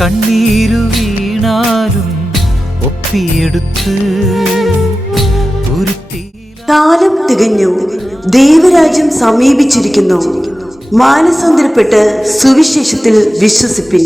കണ്ണീരു വീണാലും ഒപ്പിയെടുത്ത് കാലം തികഞ്ഞു. ദൈവരാജ്യം സമീപിച്ചിരിക്കുന്നു. മാനസാന്തരപ്പെട്ട് സുവിശേഷത്തിൽ വിശ്വസിപ്പിൻ.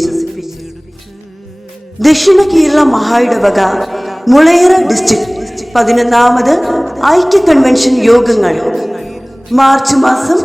ദക്ഷിണ കേരള മഹായിടവക മുളയറ ഡിസ്ട്രിക്ട് പതിനൊന്നാമത് ഐക്യ കൺവെൻഷൻ യോഗങ്ങൾ. മാർച്ച് മാസം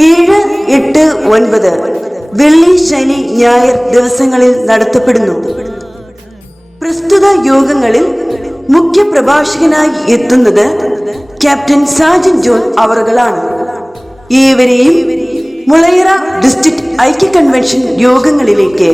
ഏഴ് എട്ട് ഒൻപത്. വെള്ളി ശനി ഞായർ ദിവസങ്ങളിൽ നടത്തപ്പെടുന്നു. പ്രസ്തുത യോഗങ്ങളിൽ മുഖ്യ പ്രഭാഷകനായി എത്തുന്നത് ക്യാപ്റ്റൻ സാജൻ ജോൺ അവറുകളാണ്. ഏവരെയും മുളയറ ഡിസ്ട്രിക്ട് ഐക്യ കൺവെൻഷൻ യോഗങ്ങളിലേക്ക്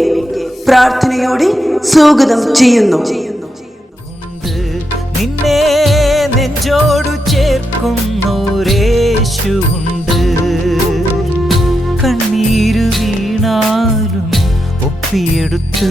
പ്രാർത്ഥനയോടെ സ്വാഗതം ചെയ്യുന്നു. നിന്നെ നെഞ്ചോടു ചേർക്കുന്നോരേശുണ്ട് ഒപ്പിയെടുത്ത്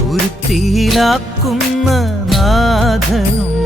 തുരുത്തിയിലാക്കുന്ന നാഥനുണ്ട്